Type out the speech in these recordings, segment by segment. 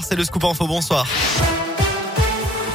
C'est le scoop info, bonsoir.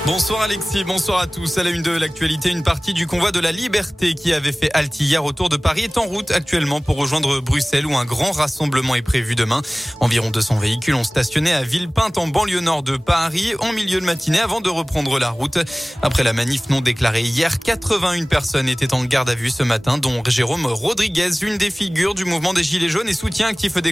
Bonsoir Alexis, bonsoir à tous. À la une de l'actualité, une partie du convoi de la liberté qui avait fait halte hier autour de Paris est en route actuellement pour rejoindre Bruxelles où un grand rassemblement est prévu demain. Environ 200 véhicules ont stationné à Villepinte en banlieue nord de Paris en milieu de matinée avant de reprendre la route. Après la manif non déclarée hier, 81 personnes étaient en garde à vue ce matin, dont Jérôme Rodriguez, une des figures du mouvement des Gilets jaunes et soutien actif des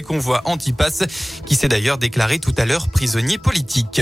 convois anti-pass, qui s'est d'ailleurs déclaré tout à l'heure prisonnier politique.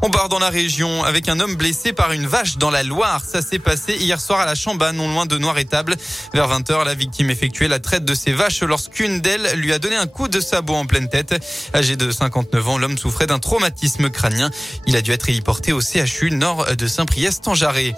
On part dans la région avec un homme blessé par une vache dans la Loire. Ça s'est passé hier soir à la Chamba, non loin de Noir-Étable. Vers 20h, la victime effectuait la traite de ses vaches lorsqu'une d'elles lui a donné un coup de sabot en pleine tête. Âgé de 59 ans, l'homme souffrait d'un traumatisme crânien. Il a dû être héliporté au CHU nord de Saint-Priest en Jarret.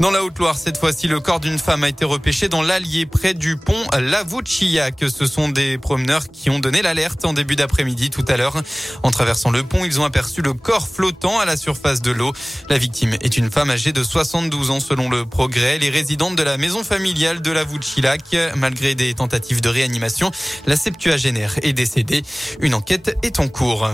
Dans la Haute-Loire, cette fois-ci, le corps d'une femme a été repêché dans l'Allier près du pont Lavouchillac. Ce sont des promeneurs qui ont donné l'alerte en début d'après-midi tout à l'heure. En traversant le pont, ils ont aperçu le corps flottant à la surface de l'eau. La victime est une femme âgée de 72 ans selon le progrès. Les résidentes de la maison familiale de la Vouchilac, malgré des tentatives de réanimation, la septuagénaire est décédée. Une enquête est en cours.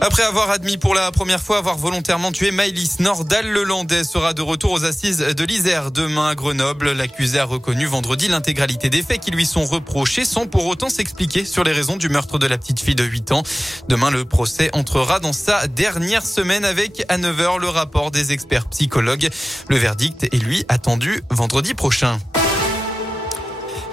Après avoir admis pour la première fois avoir volontairement tué Maïlis Nordal, le Landais sera de retour aux assises de l'Isère demain à Grenoble. L'accusé a reconnu vendredi l'intégralité des faits qui lui sont reprochés sans pour autant s'expliquer sur les raisons du meurtre de la petite fille de 8 ans. Demain, le procès entrera dans sa dernière semaine avec à 9h le rapport des experts psychologues. Le verdict est lui attendu vendredi prochain.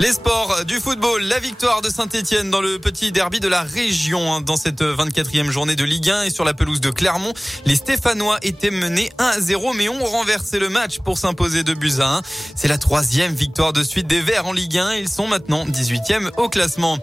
Les sports du football, la victoire de Saint-Etienne dans le petit derby de la région hein, dans cette 24e journée de Ligue 1 et sur la pelouse de Clermont. Les Stéphanois étaient menés 1-0 mais ont renversé le match pour s'imposer de buts à 1. C'est la troisième victoire de suite des Verts en Ligue 1. Ils sont maintenant 18e au classement.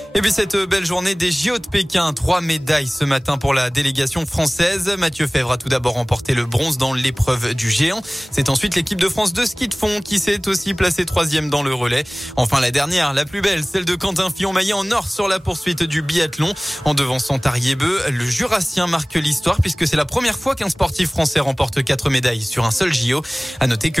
Et puis cette belle journée des JO de Pékin, trois médailles ce matin pour la délégation française. Mathieu Fèvre a tout d'abord remporté le bronze dans l'épreuve du géant. C'est ensuite l'équipe de France de ski de fond qui s'est aussi placée troisième dans le relais. Enfin la dernière, la plus belle, celle de Quentin Fillon-Maillet en or sur la poursuite du biathlon. En devançant Tariebeu, le Jurassien marque l'histoire puisque c'est la première fois qu'un sportif français remporte quatre médailles sur un seul JO. À noter que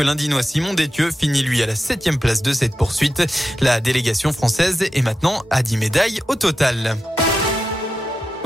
l'Indinois Simon Détieux finit lui à la septième place de cette poursuite. La délégation française est maintenant à 10 médailles au total.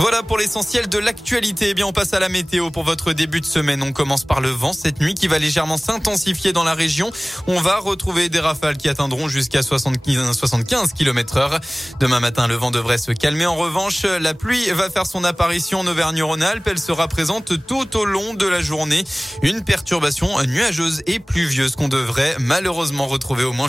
Voilà pour l'essentiel de l'actualité. Eh bien, on passe à la météo pour votre début de semaine. On commence par le vent cette nuit qui va légèrement s'intensifier dans la région. On va retrouver des rafales qui atteindront jusqu'à 75, 75 km heure. Demain matin, le vent devrait se calmer. En revanche, la pluie va faire son apparition en Auvergne-Rhône-Alpes. Elle sera présente tout au long de la journée. Une perturbation nuageuse et pluvieuse qu'on devrait malheureusement retrouver au moins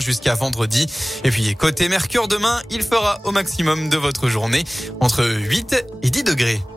jusqu'à vendredi. Et puis, côté Mercure, demain, il fera au maximum de votre journée entre 8 et 10 degrés.